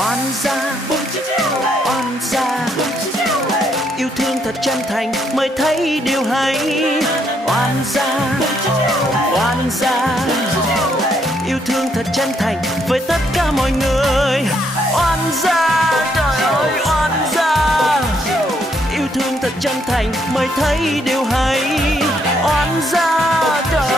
oan gia oan gia. Yêu thương thật chân thành mới thấy điều hay. Oan gia oan gia. Yêu thương thật chân thành với tất cả mọi người. Oan gia trời ơi oan gia. Yêu thương thật chân thành mới thấy điều hay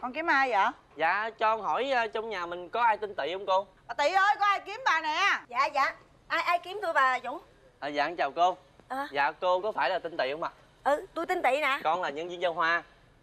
con kiếm ai vậy? Dạ cho con hỏi ờ, trong nhà mình có ai tên Tị không cô? bà tị ơi có ai kiếm bà nè? Dạ dạ. Ai ai kiếm tôi bà dũng? À, dạ con chào cô. À. Dạ cô có phải là tên Tị không ạ? ừ tôi tên tị nè. Con là nhân viên giao hoa.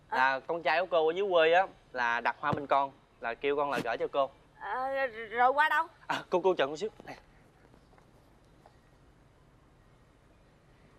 À. Là con trai của cô ở dưới quê á Là đặt hoa bên con Là kêu con là gửi cho cô. À, rồi qua đâu? À, Cô cô chờ con xíu. Nè.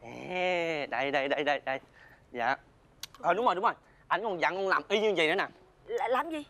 Ê, đây đây đây đây đây. Dạ. Ờ đúng rồi đúng rồi. Anh còn dặn con làm y như vậy nữa nè L- làm gì?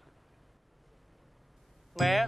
Mẹ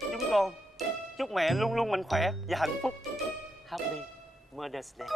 Chúng con Chúc mẹ luôn luôn mạnh khỏe và hạnh phúc. Happy Mother's Day.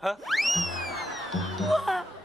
Hả?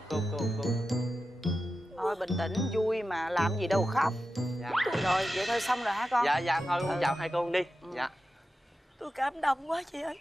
Cô, cô, cô. Thôi bình tĩnh vui mà làm gì đâu khóc. Dạ, rồi vậy thôi xong rồi hả con? Dạ, dạ thôi con Ừ. chào hai con đi. Ừ. Dạ tôi cảm động quá chị ơi.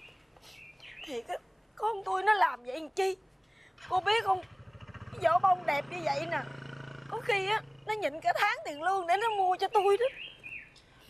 Thiệt á con tôi nó làm vậy làm chi? Cô biết không vỏ bông đẹp như vậy nè. Có khi á nó nhịn cả tháng tiền lương để nó mua cho tôi đó.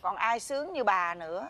Còn ai sướng như bà nữa?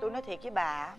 Tôi nói thiệt với bà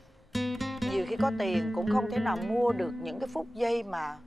nhiều khi có tiền cũng không thể nào mua được những cái phút giây mà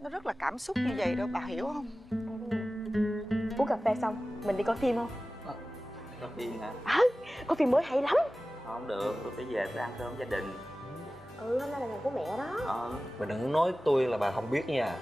nó rất là cảm xúc như vậy đâu bà hiểu không? Uống cà phê xong mình đi coi phim không Có phim hả? có phim mới hay lắm. Không được, tôi phải về tôi ăn cơm gia đình. Ừ hôm nay là ngày của mẹ đó. Ờ. Bà đừng có nói tôi là bà không biết nha.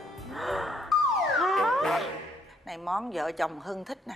Này món vợ chồng hưng thích nè.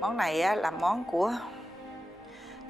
Món này á là món của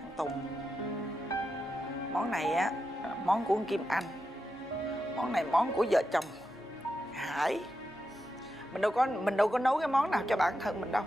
thằng tùng. Món này á là món của kim anh. Món này món của vợ chồng hải. Mình đâu có mình đâu có nấu cái món nào cho bản thân mình đâu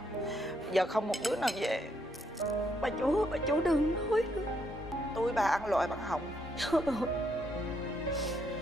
giờ không một đứa nào về. Bà chủ bà chủ đừng nói nữa. Tôi bà ăn loại bằng hồng.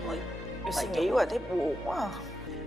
Ôi, suy nghĩ rồi thấy buồn quá à.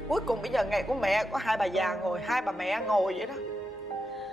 cuối cùng bây giờ ngày của mẹ có hai bà già ngồi hai bà mẹ ngồi vậy đó.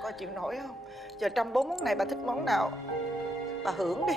Coi chịu nổi không? Giờ trong bốn món này bà thích món nào? Bà hưởng đi.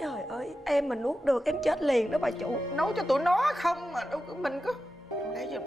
Trời ơi em mà nuốt được em chết liền đó bà chủ. Nấu cho tụi nó không mà đâu mình có. Nãy giờ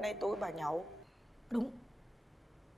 nay tôi bà nhậu. Đúng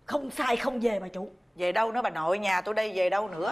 không sai không về bà chủ. Về đâu nữa bà nội nhà tôi đây về đâu nữa?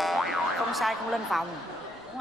Không sai không lên phòng.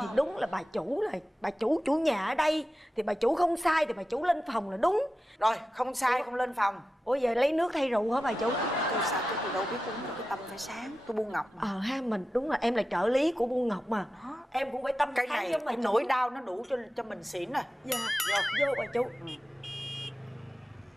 Thì đúng là bà chủ là bà chủ chủ nhà ở đây. Thì bà chủ không sai thì bà chủ lên phòng là đúng. Rồi không sai không lên phòng. Ủa giờ lấy nước thay rượu hả bà chủ? Tôi sao tôi, tôi đâu biết uống được cái tâm phải sáng. Tôi buôn ngọc mà. Ờ ha mình đúng là em là trợ lý của buôn ngọc mà. Đó. em cũng phải tâm cái này giống cái nỗi đau nó đủ cho cho mình xỉn rồi. Dạ vô. vô bà chủ. Ừ.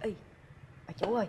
Ê, bà chủ ơi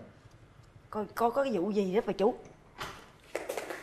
coi coi có cái vụ gì đó bà chủ?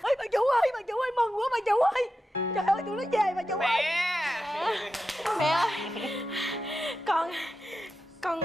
Ơi bà chủ ơi bà chủ ơi mừng quá bà chủ ơi. Trời ơi tụi nó về bà chủ ơi. Mẹ. Ơi. Con con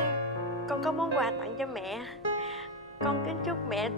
con có món quà tặng cho mẹ. Con kính chúc mẹ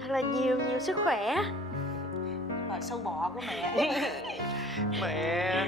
thật là nhiều nhiều sức khỏe. Mà sâu bọ của mẹ? Mẹ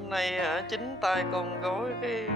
Hôm nay hả chính tay con gói cái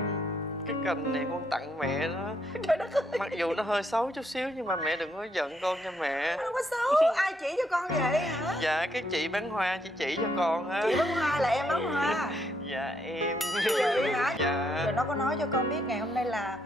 cái cành này con tặng mẹ nó. Trời đất ơi. Mặc dù nó hơi xấu chút xíu nhưng mà mẹ đừng có giận con nha mẹ. Đâu có xấu ai chỉ cho con vậy hả? Dạ cái chị bán hoa chỉ chỉ cho con á. Chị bán hoa là em bán hoa. Dạ em. Vậy hả? Dạ. Rồi nó có nói cho con biết ngày hôm nay là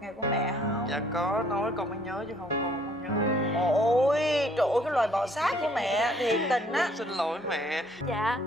ngày của mẹ không? Dạ có nói con mới nhớ chứ không con không nhớ. Ôi trời ơi cái loài bò sát của mẹ thiệt tình á. Xin lỗi mẹ. Dạ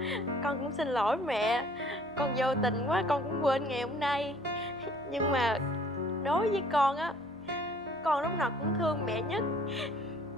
con cũng xin lỗi mẹ. Con vô tình quá con cũng quên ngày hôm nay nhưng mà đối với con á con lúc nào cũng thương mẹ nhất.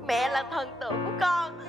Mẹ là thần tượng của con.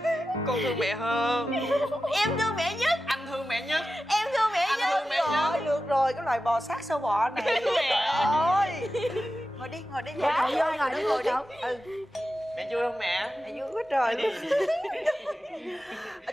Con thương mẹ hơn. Em thương mẹ nhất. Anh thương mẹ nhất. Em thương mẹ Anh nhất. thương mẹ nhất. Rồi được rồi cái loài bò sát sâu bọ này. Trời ơi. Ngồi đi ngồi đi. Ngồi Dạ, đi vô, ngồi ngồi đi đi, ngồi đi. Ngồi ừ. Mẹ vui không mẹ. Mẹ vui quá trời luôn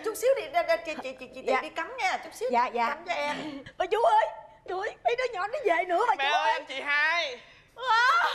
chút xíu đi ra, ra chị chị chị chị Dạ. đi cắm nha chút xíu. Dạ, dạ. cắm cho em. Bà chủ ơi cười mấy đứa nhỏ nó về nữa mà mẹ chú ơi anh chị hai.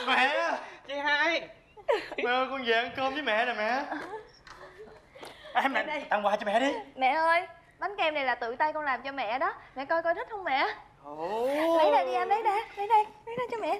Mẹ. Chị hai. Mẹ ơi con về ăn cơm với mẹ nè mẹ. Em mẹ tặng quà cho mẹ đi. Mẹ ơi Bánh kem này là tự tay con làm cho mẹ đó. Mẹ coi coi thích không mẹ? Ồ. Lấy đây đi anh lấy đây Lấy đây Lấy đây cho mẹ.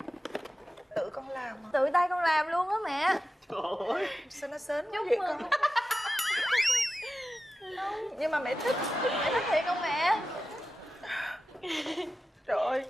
Tự con làm mà Tự tay con làm luôn á mẹ. Trời ơi sao nó sến Chúc vậy mừng. con? Nhưng mà mẹ thích Mẹ thích thiệt không mẹ trời ơi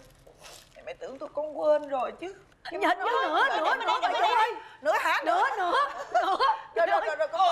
mẹ tưởng tôi con quên rồi chứ. Nhưng mà Nhớ- nữa, nữa, nữa, nói nữa, rồi, nữa. trời ơi. nữa hả nữa nữa nữa nữa rồi rồi rồi rồi con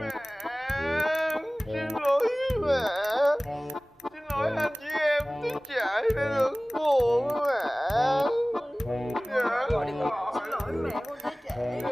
mẹ xin lỗi mẹ. Xin lỗi anh chị em tiết chạy nên đừng buồn mẹ. Dạ. Gọi đi con xin lỗi mẹ con thấy trễ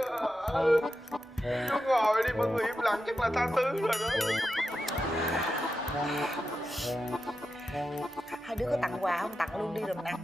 chú ngồi đi mọi người im lặng chắc là tha thứ rồi đó tặng quà không tặng luôn đi rồi mình ăn.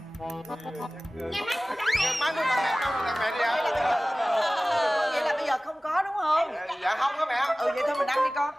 Mai con tặng mẹ đâu tặng mẹ đi ạ vậy là bây giờ không có đúng không? Dạ không á mẹ. Ừ vậy thôi mình ăn đi con.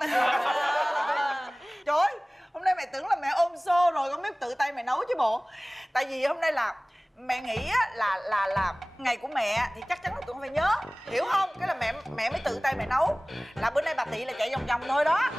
Trời ơi hôm nay mẹ tưởng là mẹ ôm xô rồi con biết tự tay mẹ nấu chứ bộ. Tại vì hôm nay là mẹ nghĩ á, là là là ngày của mẹ thì chắc chắn là tụi con phải nhớ. Hiểu không? Cái là mẹ mẹ mới tự tay mẹ nấu. Là bữa nay bà tị là chạy vòng vòng thôi đó.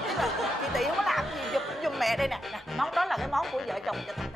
Chị tị không có làm gì giùm giùm mẹ đây nè. Nè món đó là cái món của vợ chồng cho thằng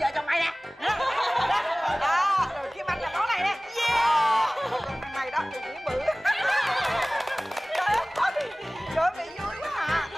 vợ chồng mày nè. Đó, rồi kim anh là món này nè. Yeah. Thằng này đó thì chỉ bự. Trời ơi trời ơi mẹ vui quá à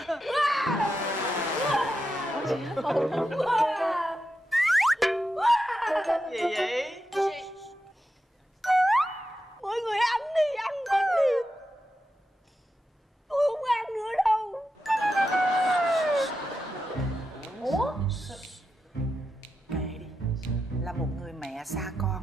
mẹ xa con.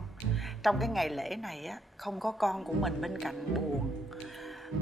Trong cái ngày lễ này á, không có con của mình bên cạnh buồn.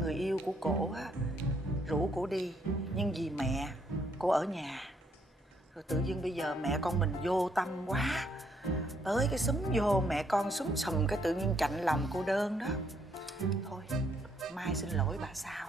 Người yêu của cổ á, rủ cổ đi, nhưng vì mẹ cô ở nhà. Rồi tự nhiên bây giờ mẹ con mình vô tâm quá. Tới cái súng vô, mẹ con súng sùm cái tự nhiên chạnh lòng cô đơn đó. Thôi, mai xin lỗi bà sao.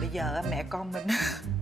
Bây giờ mẹ con mình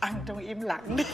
ăn trong im lặng đi.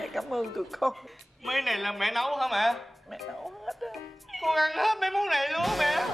Mẹ cảm ơn tụi con. Mấy này là mẹ nấu hả mẹ? Mẹ nấu hết á. Con ăn hết mấy món này luôn á mẹ.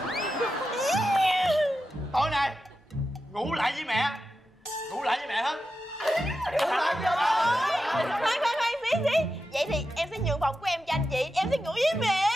Tối nay ngủ lại với mẹ. Ngủ lại với mẹ hết. Khoan khoan khoan phí phí. Vậy thì em sẽ nhượng phòng của em cho anh chị. Em sẽ ngủ với mẹ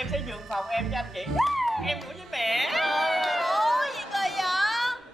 em sẽ nhường phòng em cho anh chị. Em ngủ với mẹ. Ôi gì cười vậy?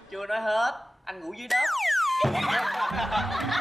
Chưa nói hết anh ngủ dưới đất.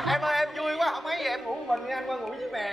Em ơi em vui quá không mấy vậy em ngủ một mình anh qua ngủ với mẹ.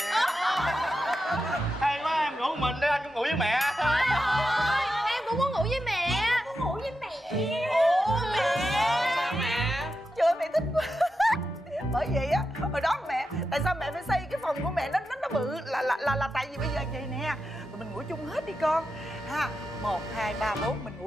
Hay quá em ngủ một mình đi anh cũng ngủ với mẹ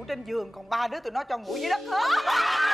trên giường còn ba đứa tụi nó cho ngủ dưới đất hết.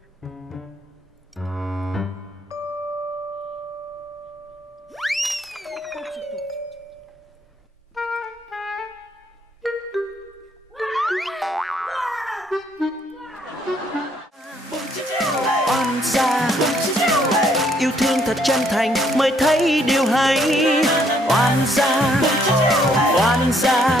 Oan gia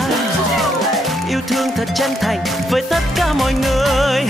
yêu thương thật chân thành với tất cả mọi người.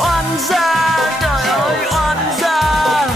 Oan gia, trời ơi, oan gia.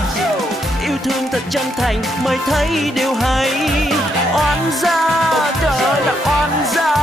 Yêu thương thật chân thành mới thấy điều hay. Oan gia, trời ơi, là oan gia.